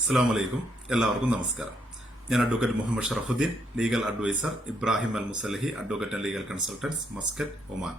അസ്സാം വലൈക്കും എല്ലാവർക്കും നമസ്കാരം. ഞാൻ advocate Muhammad Sharafuddeen legal adviser Ibrahim Al Musalahi advocate legal consultants Muscat Oman.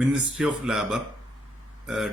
Ministry of labour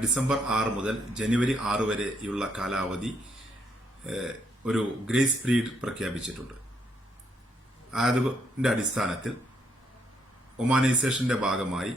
December ആറ് മുതൽ ജനുവരി ആറ് വരെയുള്ള കാലാവധി ഒരു ഗ്രേസ് പീരീഡ് പ്രഖ്യാപിച്ചിട്ടുണ്ട്. അതിന്റെ അടിസ്ഥാനത്തിൽ ഒമാനൈസേഷന്റെ ഭാഗമായി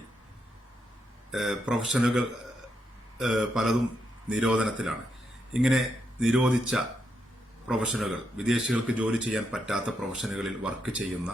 പ്രൊഫഷനുകൾ പലതും നിരോധനത്തിലാണ്. ഇങ്ങനെ നിരോധിച്ച പ്രൊഫഷനുകൾ വിദേശികൾക്ക് ജോലി ചെയ്യാൻ പറ്റാത്ത പ്രൊഫഷനുകളിൽ വർക്ക് ചെയ്യുന്ന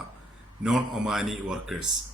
നോൺ ഒമാനി വർക്കേഴ്സ്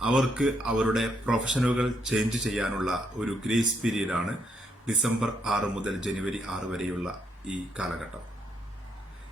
അവർക്ക് അവരുടെ പ്രൊഫഷനുകൾ ചേഞ്ച് ചെയ്യാനുള്ള ഒരു ഗ്രേസ് പീരീഡാണ് ഡിസംബർ ആറ് മുതൽ ജനുവരി ആറ് വരെയുള്ള ഈ കാലഘട്ടം.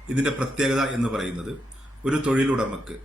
ഇതിന്റെ പ്രത്യേകത എന്ന് പറയുന്നത് ഒരു തൊഴിലുടമക്ക്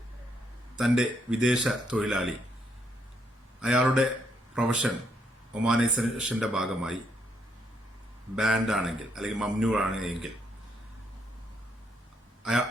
തന്റെ വിദേശ തൊഴിലാളി അയാളുടെ പ്രൊഫഷൻ ഒമാനൈസേഷന്റെ ഭാഗമായി ബാൻഡ് ആണെങ്കിൽ അല്ലെങ്കിൽ മമ്നൂർ ആണെങ്കിൽ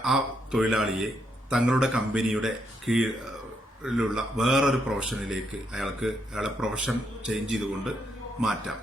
ആ തൊഴിലാളിയെ തങ്ങളുടെ കമ്പനിയുടെ കീഴിലുള്ള വേറൊരു പ്രൊഫഷനിലേക്ക് അയാൾക്ക് അയാളെ പ്രൊഫഷൻ ചേഞ്ച് ചെയ്തുകൊണ്ട് മാറ്റാം.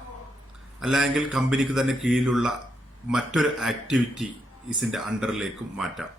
അല്ലെങ്കിൽ കമ്പനിക്ക് തന്നെ കീഴിലുള്ള മറ്റൊരു ആക്ടിവിറ്റി ഇസിന്റെ അണ്ടറിലേക്കും മാറ്റാം.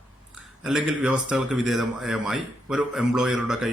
അല്ലെങ്കിൽ വ്യവസ്ഥകൾക്ക് വിധേയമായി ഒരു എംപ്ലോയറുടെ കൈ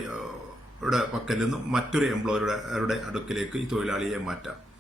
പക്കൽ നിന്നും മറ്റൊരു എംപ്ലോയറുടെ അടുക്കിലേക്ക് ഈ തൊഴിലാളിയെ മാറ്റാം.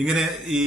ഇങ്ങനെ ഈ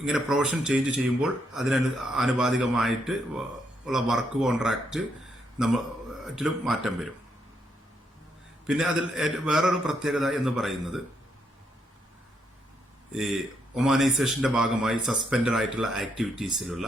ഇങ്ങനെ പ്രൊഫഷൻ ചേഞ്ച് ചെയ്യുമ്പോൾ അതിന് ആനുപാതികമായിട്ട് ഉള്ള വർക്ക് കോൺട്രാക്ട് നമ്മിലും മാറ്റം വരും. പിന്നെ അതിൽ വേറൊരു പ്രത്യേകത എന്ന് പറയുന്നത് ഈ ഒമാനൈസേഷന്റെ ഭാഗമായി സസ്പെൻഡഡ് ആയിട്ടുള്ള ആക്ടിവിറ്റീസിലുള്ള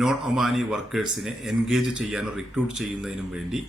നോൺ ഒമാനി വർക്കേഴ്സിനെ എൻഗേജ് ചെയ്യാനും റിക്രൂട്ട് ചെയ്യുന്നതിനും വേണ്ടി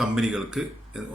കമ്പനികൾക്ക്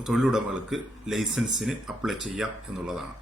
തൊഴിലുടമകൾക്ക് ലൈസൻസിന് അപ്ലൈ ചെയ്യാം എന്നുള്ളതാണ്.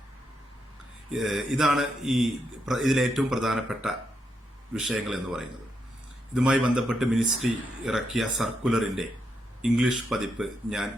ഇതാണ് ഈ ഇതിലേറ്റവും പ്രധാനപ്പെട്ട വിഷയങ്ങൾ എന്ന് പറയുന്നത്. ഇതുമായി ബന്ധപ്പെട്ട് മിനിസ്ട്രി ഇറക്കിയ സർക്കുലറിന്റെ ഇംഗ്ലീഷ് പതിപ്പ് ഞാൻ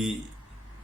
ഈ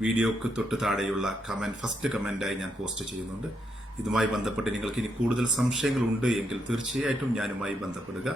വീഡിയോക്ക് തൊട്ട് താഴെയുള്ള കമന്റ് ഫസ്റ്റ് കമന്റായി ഞാൻ പോസ്റ്റ് ചെയ്യുന്നുണ്ട്. ഇതുമായി ബന്ധപ്പെട്ട് നിങ്ങൾക്ക് ഇനി കൂടുതൽ സംശയങ്ങൾ ഉണ്ട് എങ്കിൽ തീർച്ചയായിട്ടും ഞാനുമായി ബന്ധപ്പെടുക.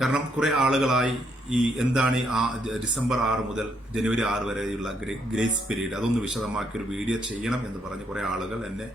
കാരണം കുറെ ആളുകളായി ഈ എന്താണ് ആ ഡിസംബർ ആറ് മുതൽ ജനുവരി ആറ് വരെയുള്ള ഗ്രേസ് പീരീഡ് അതൊന്ന് വിശദമാക്കി ഒരു വീഡിയോ ചെയ്യണം എന്ന് പറഞ്ഞ് കുറെ ആളുകൾ എന്നെ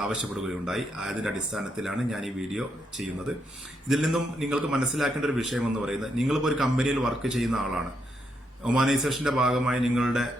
ആവശ്യപ്പെടുകയുണ്ടായി. അതിന്റെ അടിസ്ഥാനത്തിലാണ് ഞാൻ ഈ വീഡിയോ ചെയ്യുന്നത്. ഇതിൽ നിന്നും നിങ്ങൾക്ക് മനസ്സിലാക്കേണ്ട ഒരു വിഷയം എന്ന് പറയുന്നത് നിങ്ങളിപ്പോൾ ഒരു കമ്പനിയിൽ വർക്ക് ചെയ്യുന്ന ആളാണ്. ഒമാനൈസേഷന്റെ ഭാഗമായി നിങ്ങളുടെ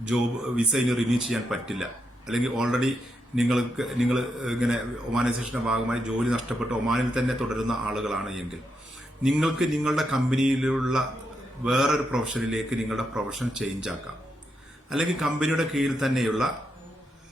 ജോബ് വിസ ഇനി റിന്യൂ ചെയ്യാൻ പറ്റില്ല. അല്ലെങ്കിൽ ഓൾറെഡി നിങ്ങൾക്ക് നിങ്ങൾ ഇങ്ങനെ ഒമാനൈസേഷന്റെ ഭാഗമായി ജോലി നഷ്ടപ്പെട്ട് ഒമാനിൽ തന്നെ തുടരുന്ന ആളുകളാണ് എങ്കിൽ നിങ്ങൾക്ക് നിങ്ങളുടെ കമ്പനിയിലുള്ള വേറൊരു പ്രൊഫഷനിലേക്ക് നിങ്ങളുടെ പ്രൊഫഷൻ ചേഞ്ച് ആക്കാം. അല്ലെങ്കിൽ കമ്പനിയുടെ കീഴിൽ തന്നെയുള്ള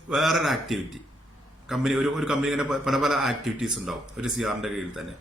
വേറൊരു ആക്ടിവിറ്റി കമ്പനി ഒരു ഒരു കമ്പനി ഇങ്ങനെ പല പല ആക്ടിവിറ്റീസ് ഉണ്ടാവും. ഒരു സി ആറിന്റെ കീഴിൽ തന്നെ.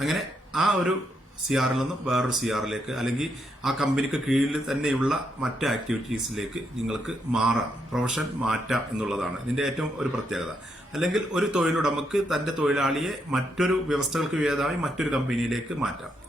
അങ്ങനെ ആ ഒരു സി ആറിൽ നിന്നും വേറൊരു സി ആറിലേക്ക് അല്ലെങ്കിൽ ആ കമ്പനിക്ക് കീഴിൽ തന്നെയുള്ള മറ്റ് ആക്ടിവിറ്റീസിലേക്ക് നിങ്ങൾക്ക് മാറാം. പ്രൊഫഷൻ മാറ്റാം എന്നുള്ളതാണ് ഇതിന്റെ ഏറ്റവും ഒരു പ്രത്യേകത. അല്ലെങ്കിൽ ഒരു തൊഴിലുടമക്ക് തന്റെ തൊഴിലാളിയെ മറ്റൊരു വ്യവസ്ഥകൾക്ക് വിധേയമായി മറ്റൊരു കമ്പനിയിലേക്ക് മാറ്റാം.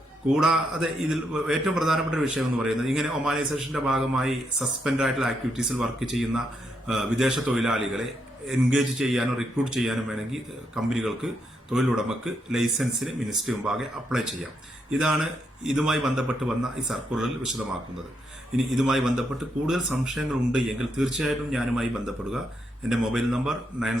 കൂടാതെ ഇതിൽ ഏറ്റവും പ്രധാനപ്പെട്ട ഒരു വിഷയം എന്ന് പറയുന്നത് ഇങ്ങനെ ഒമാനൈസേഷന്റെ ഭാഗമായി സസ്പെൻഡ് ആയിട്ടുള്ള ആക്ടിവിറ്റീസിൽ വർക്ക് ചെയ്യുന്ന വിദേശ തൊഴിലാളികളെ എൻഗേജ് ചെയ്യാനോ റിക്രൂട്ട് ചെയ്യാനോ വേണമെങ്കിൽ കമ്പനികൾക്ക് തൊഴിലുടമക്ക് ലൈസൻസിന് മിനിസ്ട്രി മുമ്പാകെ അപ്ലൈ ചെയ്യാം. ഇതാണ് ഇതുമായി ബന്ധപ്പെട്ട് വന്ന ഈ സർക്കുലറിൽ വിശദമാക്കുന്നത്. ഇനി ഇതുമായി ബന്ധപ്പെട്ട് കൂടുതൽ സംശയങ്ങൾ ഉണ്ട് എങ്കിൽ തീർച്ചയായിട്ടും ഞാനുമായി ബന്ധപ്പെടുക. എന്റെ mobile number nine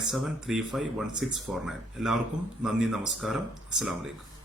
seven three five one six four nine. എല്ലാവർക്കും നന്ദി നമസ്കാരം. അസ്സാം വലൈക്കും